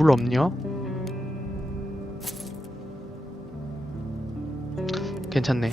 물 없냐? 괜찮네.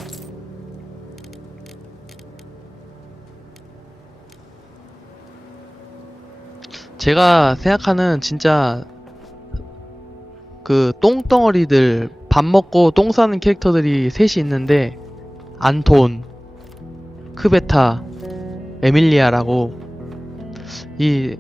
제가 생각하는 진짜 그 똥덩어리들 밥 먹고 똥 싸는 캐릭터들이 셋이 있는데 안톤, 크베타, 에밀리아라고 이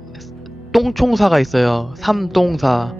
똥총사가 있어요. 삼똥사.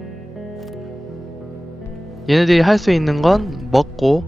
얘네들이 할 수 있는 건 먹고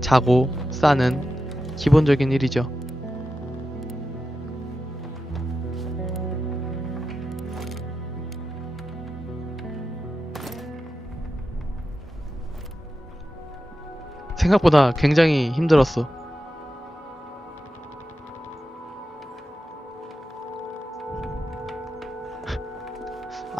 자고 싸는 기본적인 일이죠. 생각보다 굉장히 힘들었어.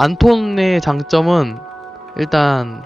안톤의 장점은 일단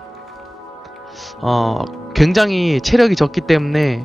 어 굉장히 체력이 적기 때문에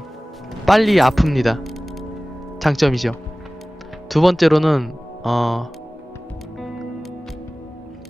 빨리 아픕니다. 장점이죠. 두 번째로는 어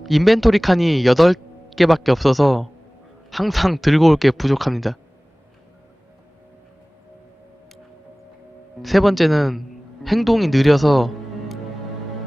인벤토리 칸이 8개밖에 없어서 항상 들고 올 게 부족합니다. 세 번째는 행동이 느려서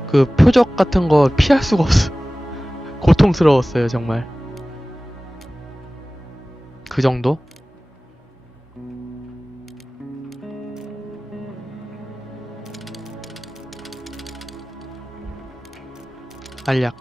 그 표적 같은 거 피할 수가 없어. 고통스러웠어요, 정말. 그 정도? 알약.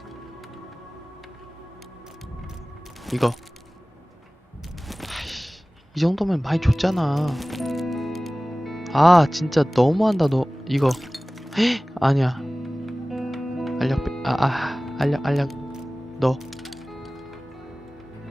이거. 아이씨, 이 정도면 많이 줬잖아. 아, 진짜 너무한다, 너. 이거. 헉, 아니야. 알약 빼, 아, 아, 알약, 알약. 너.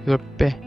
이걸 빼.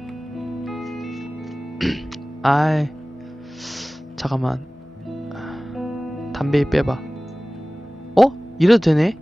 아이. 잠깐만. 담배 빼봐. 어? 이래도 되네?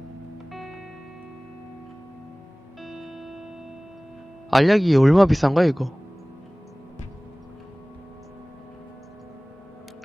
알약이 얼마 비싼 거야, 이거?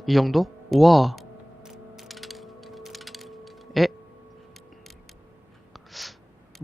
이 정도? 우와.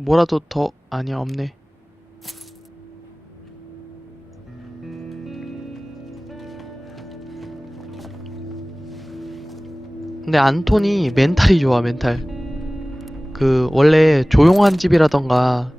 뭐라도 더, 아니야, 없네. 근데 안톤이 멘탈이 좋아, 멘탈. 그, 원래 조용한 집이라던가,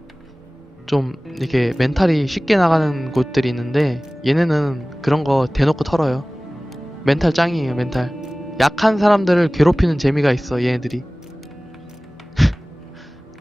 좀, 이렇게 멘탈이 쉽게 나가는 곳들이 있는데, 얘네는 그런 거 대놓고 털어요. 멘탈 짱이에요, 멘탈. 약한 사람들을 괴롭히는 재미가 있어, 얘네들이.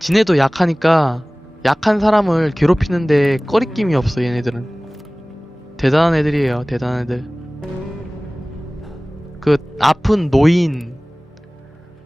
지네도 약하니까, 약한 사람을 괴롭히는데 꺼리낌이 없어, 얘네들은. 대단한 애들이에요, 대단한 애들. 그, 아픈 노인,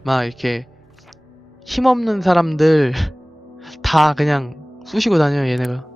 막, 이렇게, 힘없는 사람들, 다 그냥 쑤시고 다녀요, 얘네가.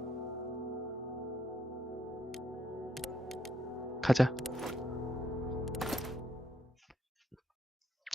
가자.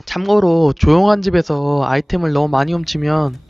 참고로 조용한 집에서 아이템을 너무 많이 훔치면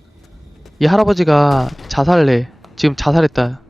이 할아버지가 자살을 해. 지금 자살했다.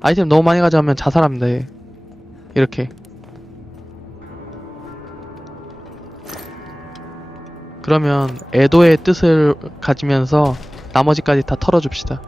아이템 너무 많이 가져가면 자살합니다. 얘. 이렇게. 그러면 애도의 뜻을 가지면서 나머지까지 다 털어줍시다.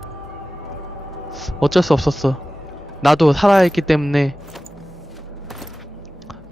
어쩔 수 없었어. 나도 살아야 했기 때문에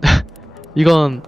이건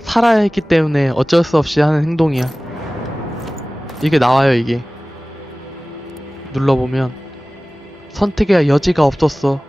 살아야 했기 때문에 어쩔 수 없이 하는 행동이야. 이게 나와요, 이게. 눌러보면. 선택의 여지가 없었어.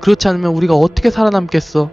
그렇지 않으면 우리가 어떻게 살아남겠어?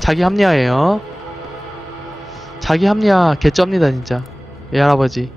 자기 합리화예요. 자기 합리화 개쩝니다, 진짜. 이 할아버지.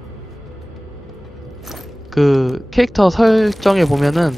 그, 캐릭터 설정에 보면은,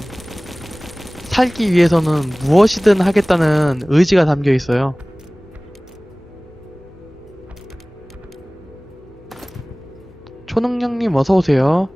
살기 위해서는 무엇이든 하겠다는 의지가 담겨 있어요. 초능력님 어서오세요.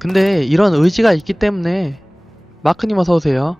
근데 이런 의지가 있기 때문에 마크님 어서오세요.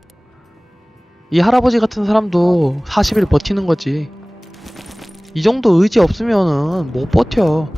이 할아버지 같은 사람도 40일 버티는 거지. 이 정도 의지 없으면은 못 버텨.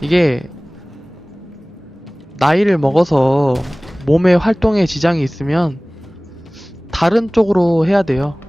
이게 나이를 먹어서 몸의 활동에 지장이 있으면 다른 쪽으로 해야 돼요.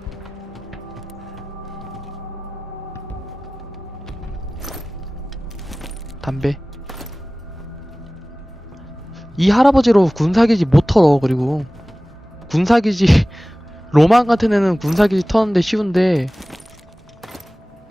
담배. 이 할아버지로 군사기지 못 털어, 그리고. 군사기지, 로만 같은 애는 군사기지 터는데 쉬운데,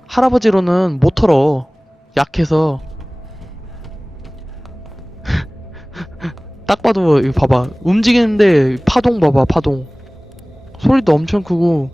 할아버지로는 못 털어. 약해서. 딱 봐도, 이거 봐봐. 움직이는데, 파동 봐봐, 파동. 소리도 엄청 크고,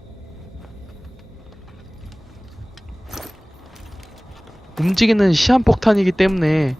움직이는 시한폭탄이기 때문에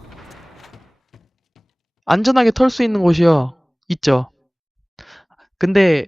안전하게 털 수 있는 곳이요. 있죠. 근데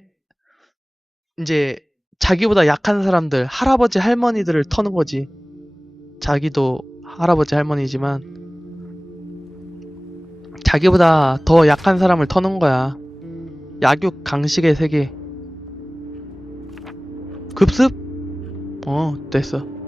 이제 자기보다 약한 사람들, 할아버지 할머니들을 터는 거지. 자기도 할아버지 할머니지만 자기보다 더 약한 사람을 터는 거야. 약육 강식의 세계. 급습? 어, 됐어.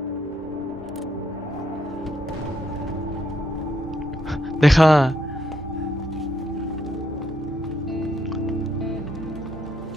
내가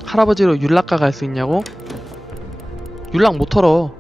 할아버지로 율락가 갈 수 있냐고? 율락 못 털어.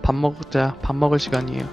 밥 먹자. 밥 먹을 시간이에요.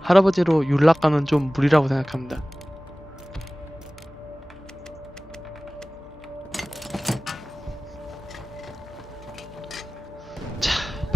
할아버지로 율락 가는 좀 무리라고 생각합니다.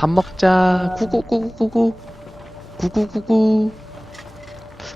밥 먹자. 구구구구구구. 구구구구.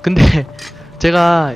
근데 제가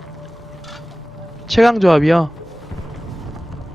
최강 조합이요.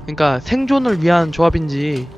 그러니까 생존을 위한 조합인지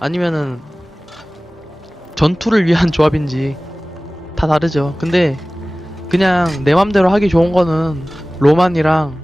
아니면은 전투를 위한 조합인지 다 다르죠. 근데 그냥 내 맘대로 하기 좋은 거는 로만이랑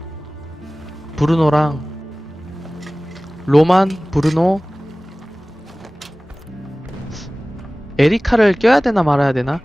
브루노랑 로만, 브루노, 에리카를 껴야 되나 말아야 되나?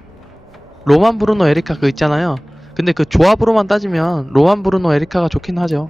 로만 브루노 에리카 그 있잖아요. 근데 그 조합으로만 따지면 로만 브루노 에리카가 좋긴 하죠.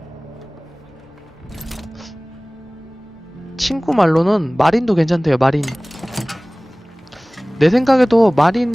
친구 말로는 마린도 괜찮대요. 마린. 내 생각에도 마린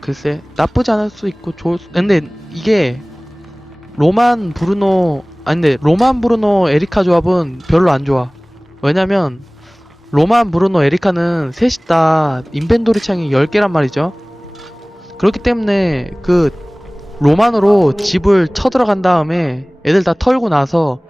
글쎄 나쁘지 않을 수 있고 좋을 수... 근데 이게 로만 브루노 아니 근데 로만 브루노 에리카 조합은 별로 안 좋아. 왜냐면 로만 브루노 에리카는 셋이 다 인벤토리 창이 10개란 말이죠. 그렇기 때문에 그 로만으로 집을 쳐들어간 다음에 애들 다 털고 나서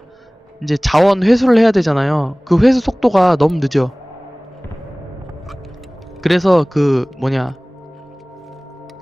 이제 자원 회수를 해야 되잖아요. 그 회수 속도가 너무 늦어. 그래서 그 뭐냐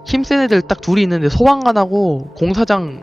힘센 애들 딱 둘이 있는데 소방관하고 공사장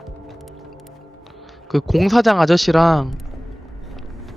그 공사장 아저씨랑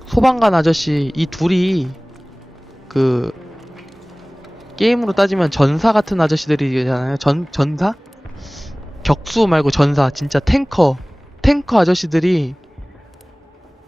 소방관 아저씨 이 둘이 그 게임으로 따지면 전사 같은 아저씨들이잖아요. 전 전사? 격수 말고 전사. 진짜 탱커. 탱커 아저씨들이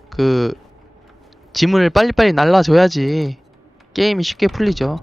그 짐을 빨리빨리 날라줘야지 게임이 쉽게 풀리죠.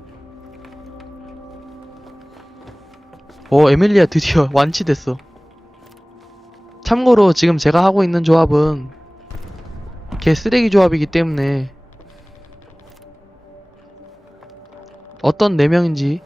오, 에밀리아 드디어 완치됐어. 참고로 지금 제가 하고 있는 조합은 개 쓰레기 조합이기 때문에 어떤 4명인지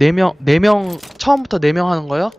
4명 4명 처음부터 4명 하는 거요?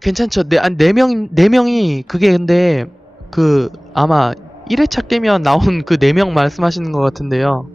괜찮죠. 네, 아니 4명 4명이 그게 근데 그 아마 1회차 깨면 나온 그 4명 말씀하시는 것 같은데요.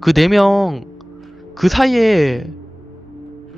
그 4명 그 사이에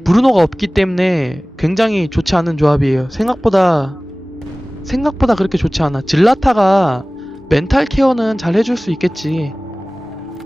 브루노가 없기 때문에 굉장히 좋지 않은 조합이에요. 생각보다 생각보다 그렇게 좋지 않아. 질라타가 멘탈 케어는 잘 해줄 수 있겠지.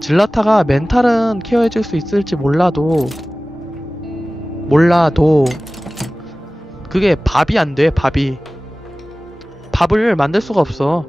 질라타가 멘탈은 케어해줄 수 있을지 몰라도 몰라도 그게 밥이 안 돼 밥이 밥을 만들 수가 없어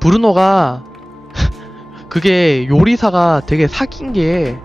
브루노가 그게 요리사가 되게 사귄 게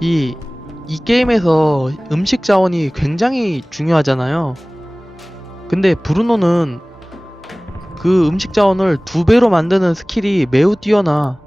이 이 게임에서 음식 자원이 굉장히 중요하잖아요. 근데 브루노는 그 음식 자원을 두 배로 만드는 스킬이 매우 뛰어나.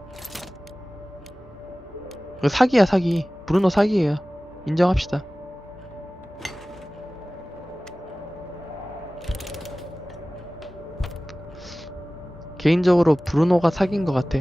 사기야 사기. 브루노 사기예요. 인정합시다. 개인적으로 브루노가 사기인 것 같아.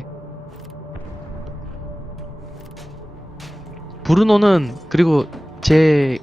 브루노는 그리고 제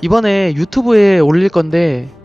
이번에 유튜브에 올릴 건데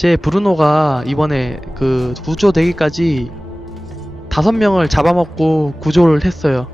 제 브루노가 이번에 그 구조 되기까지 다섯 명을 잡아먹고 구조를 했어요.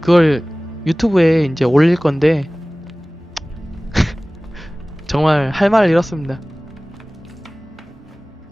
그걸 유튜브에 이제 올릴 건데 정말 할 말을 잃었습니다.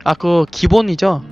아, 그거 기본이죠?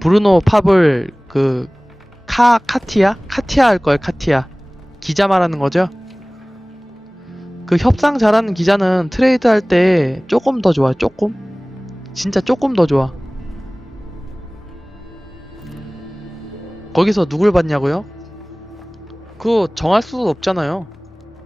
브루노 팝을 그 카, 카티아? 카티아 할 거예요, 카티아. 기자 말하는 거죠? 그 협상 잘하는 기자는 트레이드 할 때 조금 더 좋아요, 조금? 진짜 조금 더 좋아. 거기서 누굴 봤냐고요? 그거 정할 수도 없잖아요.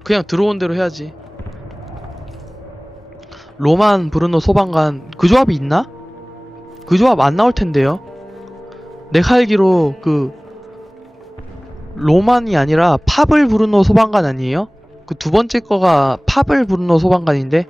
그냥 들어온 대로 해야지. 로만 브루노 소방관 그 조합이 있나? 그 조합 안 나올 텐데요. 내가 알기로 그 로만이 아니라 팝을 브루노 소방관 아니에요? 그 두 번째 거가 팝을 브루노 소방관인데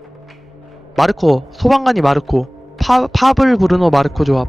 마르코 소방관이 마르코 파, 팝을 브루노 마르코 조합.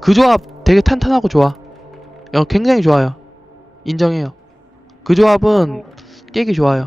그 조합 되게 탄탄하고 좋아. 어, 굉장히 좋아요. 인정해요. 그 조합은 깨기 좋아요.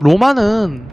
로만은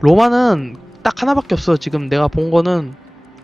로만은 딱 하나밖에 없어. 지금 내가 본 거는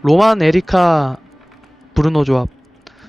로만 에리카 브루노 조합.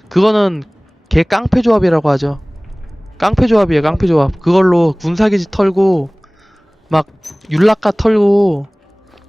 그거는 개 깡패 조합이라고 하죠. 깡패 조합이에요 깡패 조합. 그걸로 군사기지 털고 막 율락가 털고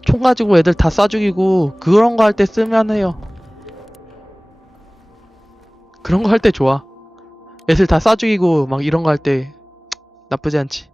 총 가지고 애들 다 쏴 죽이고 그런 거 할 때 쓰면 해요. 그런 거 할 때 좋아. 애들 다 쏴 죽이고 막 이런 거 할 때 나쁘지 않지.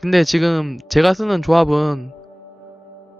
근데 지금 제가 쓰는 조합은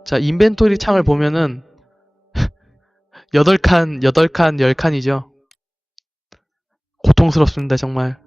자 인벤토리 창을 보면은 8칸 8칸 10칸이죠. 고통스럽습니다, 정말.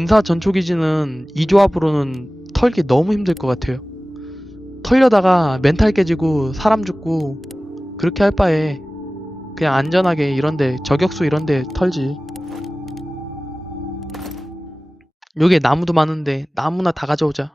군사 전초기지는 이 조합으로는 털기 너무 힘들 것 같아요. 털려다가 멘탈 깨지고 사람 죽고 그렇게 할 바에 그냥 안전하게 이런데 저격수 이런데 털지. 여기에 나무도 많은데 나무나 다 가져오자.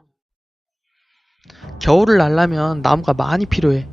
겨울을 날려면 나무가 많이 필요해.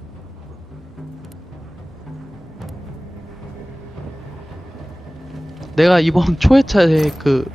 내가 이번 초회차에 그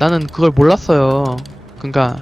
나는 그걸 몰랐어요. 그니까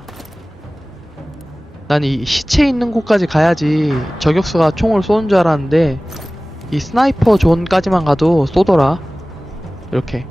난 이 시체 있는 곳까지 가야지 저격수가 총을 쏘는 줄 알았는데 이 스나이퍼 존까지만 가도 쏘더라. 이렇게.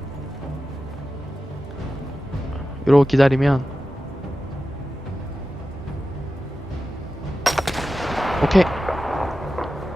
이러고 기다리면 오케이.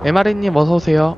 MR님 어서 오세요.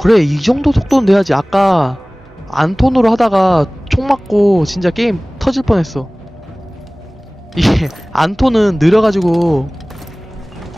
그래, 이 정도 속도는 돼야지. 아까 안톤으로 하다가 총 맞고 진짜 게임 터질 뻔했어. 이게 안톤은 느려가지고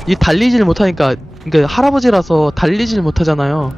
이 달리질 못하니까 그러니까 할아버지라서 달리질 못하잖아요.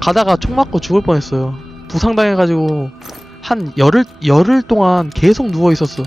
가다가 총 맞고 죽을 뻔했어요. 부상당해가지고 한 열흘 열흘 동안 계속 누워 있었어.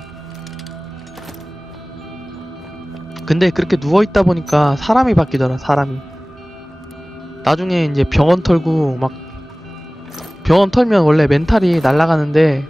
근데 그렇게 누워 있다 보니까 사람이 바뀌더라. 사람이. 나중에 이제 병원 털고 막 병원 털면 원래 멘탈이 날아가는데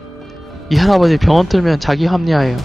이 할아버지 병원 털면 자기 합리화예요.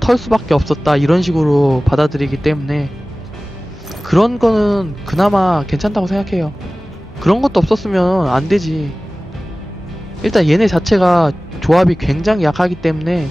털 수밖에 없었다 이런 식으로 받아들이기 때문에 그런 거는 그나마 괜찮다고 생각해요. 그런 것도 없었으면 안 되지. 일단 얘네 자체가 조합이 굉장히 약하기 때문에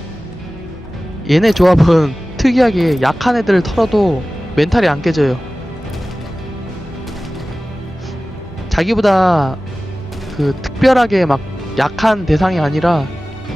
얘네 조합은 특이하게 약한 애들을 털어도 멘탈이 안 깨져요. 자기보다 그 특별하게 막 약한 대상이 아니라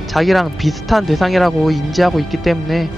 자기랑 비슷한 대상이라고 인지하고 있기 때문에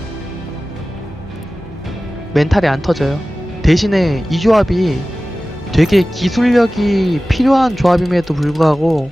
멘탈이 안 터져요. 대신에 이 조합이 되게 기술력이 필요한 조합임에도 불구하고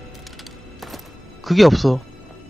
그게 없어.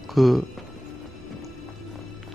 그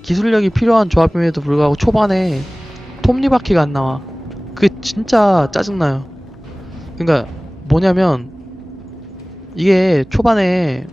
기술력이 필요한 조합임에도 불구하고 초반에 톱니바퀴가 안 나와. 그게 진짜 짜증나요. 그러니까 뭐냐면 이게 초반에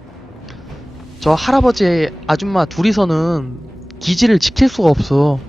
저 할아버지 아줌마 둘이서는 기지를 지킬 수가 없어.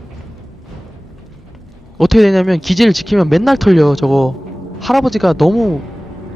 어떻게 되냐면 기지를 지키면 맨날 털려 저거. 할아버지가 너무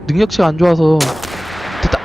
능력치가 안 좋아서 됐다.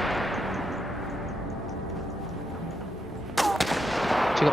지금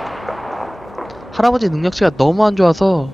할아버지 능력치가 너무 안 좋아서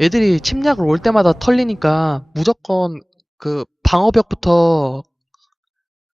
애들이 침략을 올 때마다 털리니까 무조건 그 방어벽부터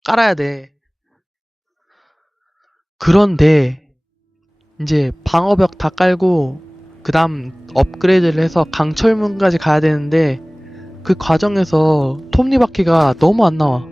깔아야 돼. 그런데 이제 방어벽 다 깔고 그 다음 업그레이드를 해서 강철문까지 가야 되는데 그 과정에서 톱니바퀴가 너무 안 나와.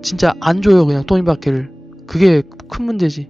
진짜 안 줘요 그냥 톱니바퀴를. 그게 큰 문제지.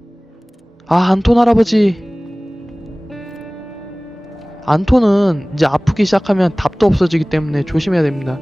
아 안톤 할아버지. 안톤은 이제 아프기 시작하면 답도 없어지기 때문에 조심해야 됩니다.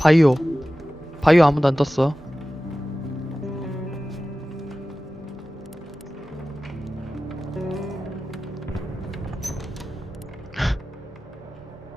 바이오. 바이오 아무도 안 떴어.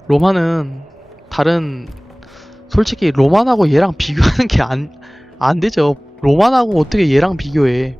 로마는 다른 솔직히 로만하고 얘랑 비교하는 게 안 안 되죠. 로만하고 어떻게 얘랑 비교해?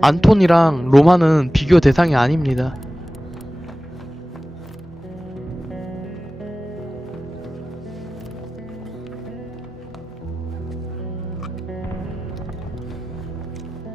안톤이랑 로마는 비교 대상이 아닙니다.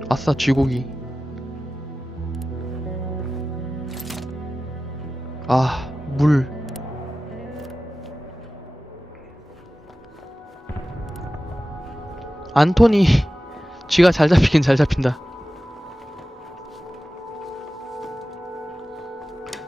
아싸 쥐고기 아, 물. 안토니, 쥐가 잘 잡히긴 잘 잡힌다.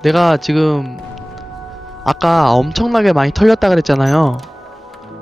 내가 지금, 아까 엄청나게 많이 털렸다 그랬잖아요.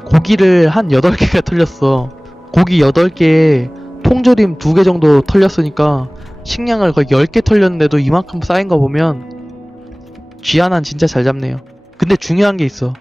고기를 한 8개가 털렸어. 고기 8개에 통조림 2개 정도 털렸으니까, 식량을 거의 10개 털렸는데도 이만큼 쌓인 거 보면, 쥐 하나는 진짜 잘 잡네요. 근데 중요한 게 있어.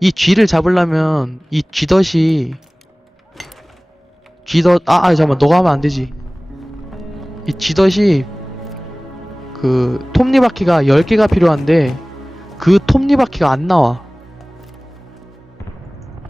이 쥐를 잡으려면 이 쥐덫이 쥐덫 아, 아 잠깐만 너가 하면 안 되지. 이 쥐덫이 그 톱니바퀴가 10개가 필요한데 그 톱니바퀴가 안 나와.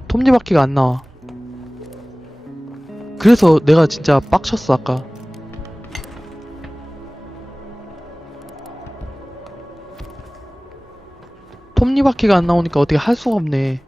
톱니바퀴가 안 나와. 그래서 내가 진짜 빡쳤어 아까. 톱니바퀴가 안 나오니까 어떻게 할 수가 없네.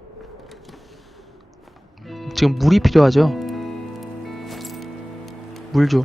지금 물이 필요하죠? 물 줘.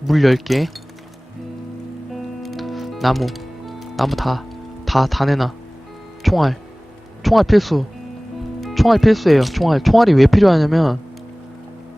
물 10개. 나무. 나무 다. 다, 다 내놔. 총알. 총알 필수. 총알 필수예요. 총알. 총알이 왜 필요하냐면,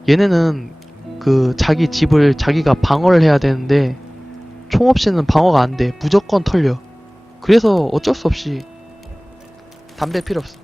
얘네는 그 자기 집을 자기가 방어를 해야 되는데, 총 없이는 방어가 안 돼. 무조건 털려. 그래서 어쩔 수 없이 담배 필요 없어.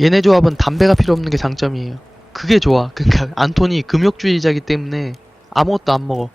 얘네 조합은 담배가 필요 없는 게 장점이에요. 그게 좋아. 그러니까 안톤이 금욕주의자기 때문에 아무것도 안 먹어.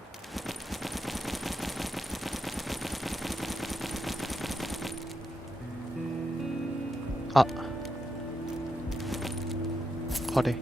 거래.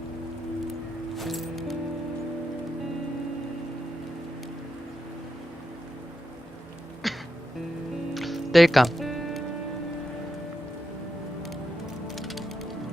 땔감.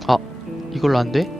아, 이걸로 안 돼?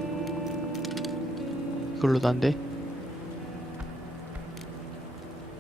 이걸로도 안 돼?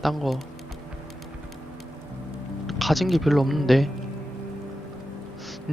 딴 거. 가진 게 별로 없는데.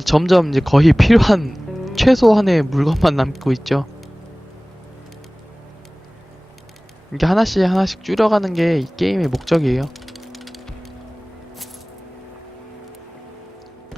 점점 이제 거의 필요한 최소한의 물건만 남고 있죠. 이게 하나씩 하나씩 줄여가는 게 이 게임의 목적이에요.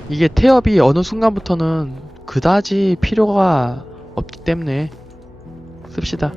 이게 태엽이 어느 순간부터는 그다지 필요가 없기 때문에 씁시다.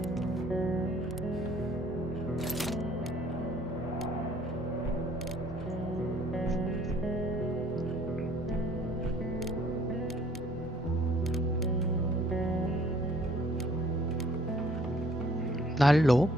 난로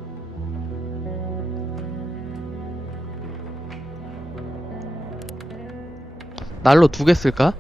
난로 두 개 쓸까?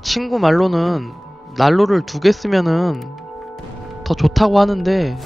친구 말로는 난로를 두 개 쓰면은 더 좋다고 하는데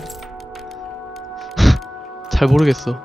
잘 모르겠어.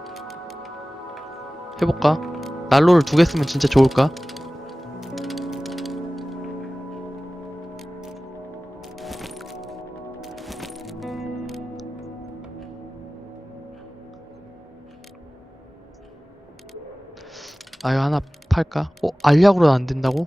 해볼까? 난로를 두 개 쓰면 진짜 좋을까? 아, 이거 하나 팔까? 어, 알약으로 안 된다고?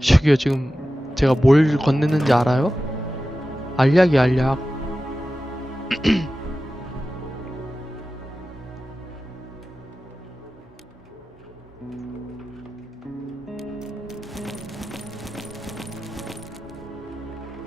저기요, 지금 제가 뭘 건넸는지 알아요? 알약이 알약.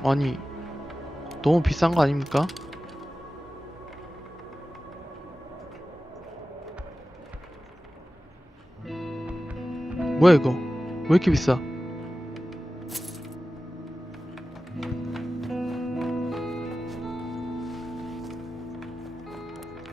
아니, 너무 비싼 거 아닙니까? 뭐야 이거? 왜 이렇게 비싸?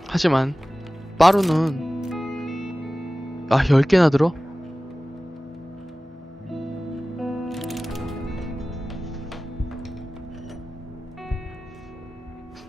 하지만 빠루는 아 10개나 들어?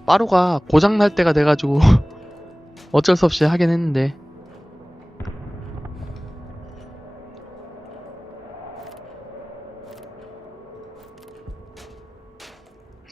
빠루가 고장날 때가 돼가지고 어쩔 수 없이 하긴 했는데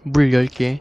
물 10개.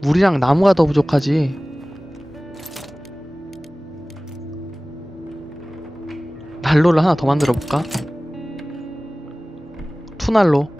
물이랑 나무가 더 부족하지. 난로를 하나 더 만들어 볼까? 투난로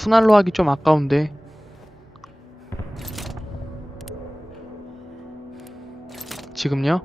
투난로 하기 좀 아까운데 지금요?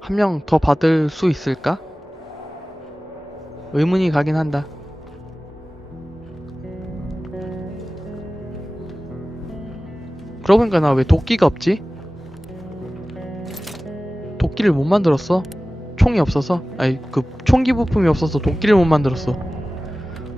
한 명 더 받을 수 있을까? 의문이 가긴 한다. 그러고 보니까 나 왜 도끼가 없지? 도끼를 못 만들었어? 총이 없어서? 아니 그 총기 부품이 없어서 도끼를 못 만들었어.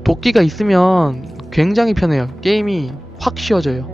도끼가 있으면 굉장히 편해요. 게임이 확 쉬워져요.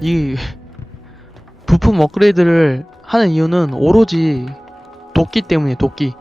이 부품 업그레이드를 하는 이유는 오로지 도끼 때문이에요, 도끼.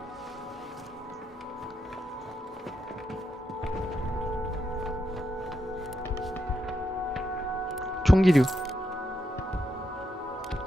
총기류.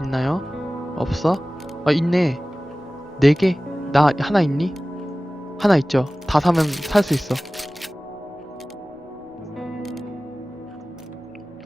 있나요? 없어? 아, 있네. 네 개? 나 하나 있니? 하나 있죠. 다 사면 살 수 있어.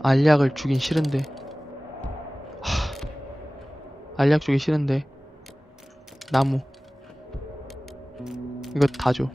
알약을 주긴 싫은데. 하... 알약 주기 싫은데. 나무. 이거 다 줘.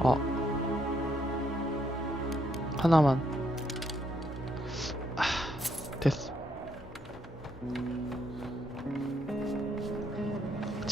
아. 하나만.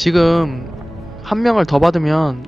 지금 한 명을 더 받으면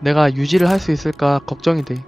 내가 유지를 할 수 있을까 걱정이 돼.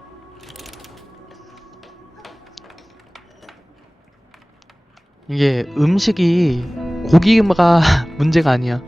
이게 음식이 고기가 문제가 아니야.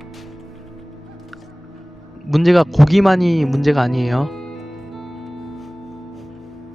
문제가 고기만이 문제가 아니에요.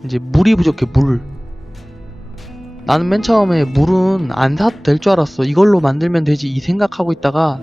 이제 물이 부족해, 물. 나는 맨 처음에 물은 안 사도 될 줄 알았어. 이걸로 만들면 되지. 이 생각하고 있다가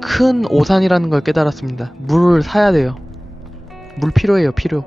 큰 오산이라는 걸 깨달았습니다. 물을 사야 돼요. 물 필요해요, 필요.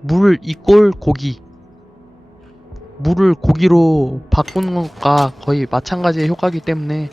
물 이꼴 고기. 물을 고기로 바꾸는 것과 거의 마찬가지의 효과이기 때문에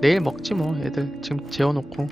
내일 먹지 뭐 애들. 지금 재워놓고.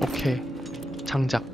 오케이. 장작.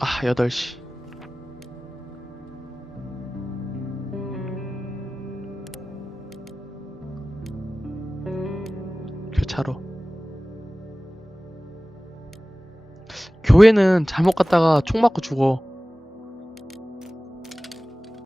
아 8시 교회는 잘못 갔다가 총 맞고 죽어